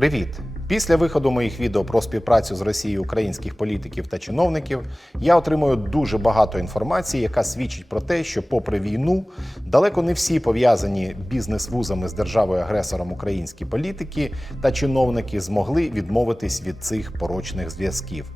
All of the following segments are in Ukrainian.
Привіт! Після виходу моїх відео про співпрацю з Росією українських політиків та чиновників я отримую дуже багато інформації, яка свідчить про те, що, попри війну, далеко не всі пов'язані бізнес-вузами з державою-агресором українські політики та чиновники змогли відмовитись від цих порочних зв'язків.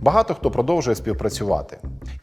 Багато хто продовжує співпрацювати.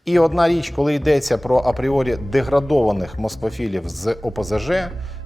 І одна річ, коли йдеться про апріорі деградованих москвофілів з ОПЗЖ,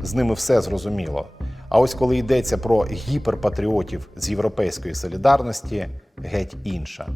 з ними все зрозуміло. А ось коли йдеться про гіперпатріотів з європейської солідарності, геть інша.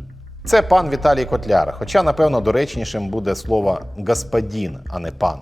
Це пан Віталій Котляр, хоча, напевно, доречнішим буде слово господин, а не пан.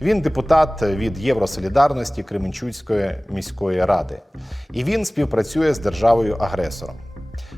Він депутат від Євросолідарності Кременчуцької міської ради, і він співпрацює з державою-агресором.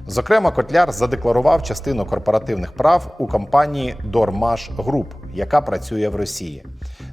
Зокрема, Котляр задекларував частину корпоративних прав у компанії Дормаш Груп, яка працює в Росії.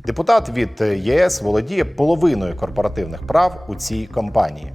Депутат від ЄС володіє половиною корпоративних прав у цій компанії.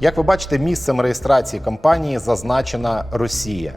Як ви бачите, місцем реєстрації компанії зазначена Росія.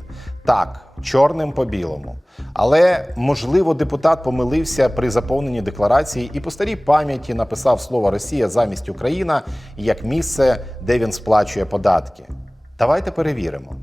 Так, чорним по білому. Але можливо депутат помилився при заповненні декларації і по старій пам'яті написав слово Росія замість Україна як місце, де він сплачує податки. Давайте перевіримо,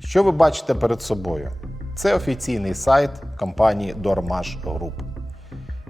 що ви бачите перед собою. Це офіційний сайт компанії Дормаш Груп.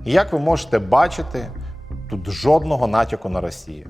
І як ви можете бачити, тут жодного натяку на Росію.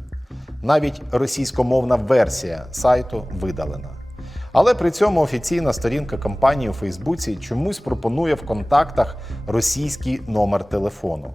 Навіть російськомовна версія сайту видалена. Але при цьому офіційна сторінка компанії у Фейсбуці чомусь пропонує в контактах російський номер телефону.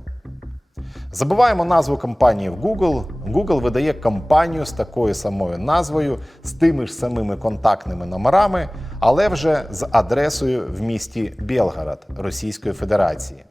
Забуваємо назву компанії в Google. Google видає компанію з такою самою назвою, з тими ж самими контактними номерами, але вже з адресою в місті Белгород Російської Федерації.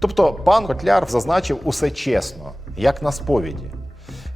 Тобто пан Котляр зазначив усе чесно, як на сповіді.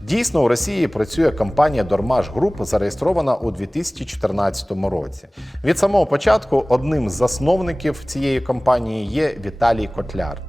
Дійсно, у Росії працює компанія Дормаш Груп, зареєстрована у 2014 році. Від самого початку одним з засновників цієї компанії є Віталій Котляр.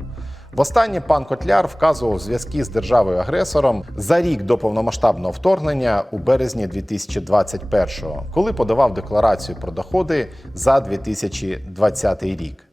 Востаннє пан Котляр вказував зв'язки з державою-агресором за рік до повномасштабного вторгнення у березні 2021-го, коли подавав декларацію про доходи за 2020 рік.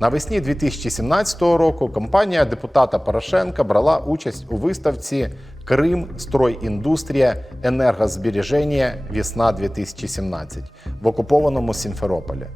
Навесні 2017 року компанія депутата Порошенка брала участь у виставці Крим стройіндустрія енергозбереження Весна 2017 в окупованому Сімферополі.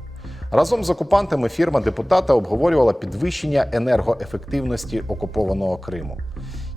Разом з окупантами фірма депутата обговорювала підвищення енергоефективності окупованого Криму.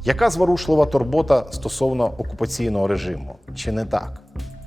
Яка зворушлива турбота стосовно окупаційного режиму? Чи не так?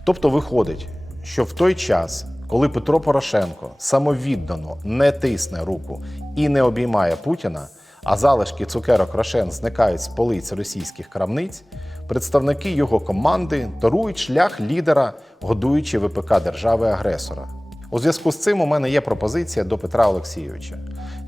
Тобто виходить, що в той час, коли Петро Порошенко самовіддано не тисне руку і не обіймає Путіна, а залишки цукерок Рошен зникають з полиць російських крамниць, представники його команди дарують шлях лідера, годуючи ВПК держави-агресора. У зв'язку з цим у мене є пропозиція до Петра Олексійовича.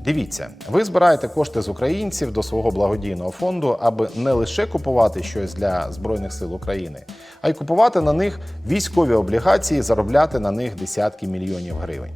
Дивіться, ви збираєте кошти з українців до свого благодійного фонду, аби не лише купувати щось для Збройних сил України, а й купувати на них військові облігації, заробляти на них десятки мільйонів гривень.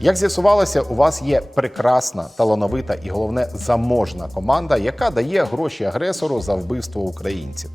Як з'ясувалося, у вас є прекрасна, талановита і головне заможна команда, яка дає гроші агресору за вбивство українців.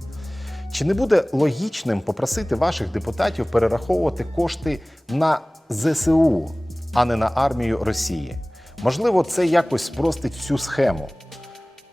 Чи не буде логічним попросити ваших депутатів перераховувати кошти на ЗСУ, а не на армію Росії? Можливо, це якось спростить всю схему.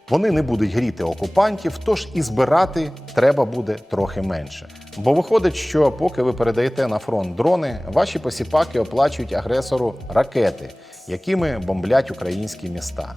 Вони не будуть гріти окупантів, тож і збирати треба буде трохи менше. Бо виходить, що поки ви передаєте на фронт дрони, ваші посіпаки оплачують агресору ракети, якими бомблять українські міста.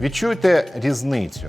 Відчуйте різницю.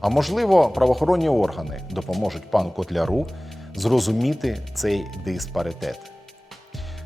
А можливо, правоохоронні органи допоможуть пану Котляру зрозуміти цей диспаритет.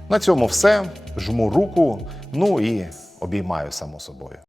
На цьому все. Жму руку, ну і обіймаю само собою.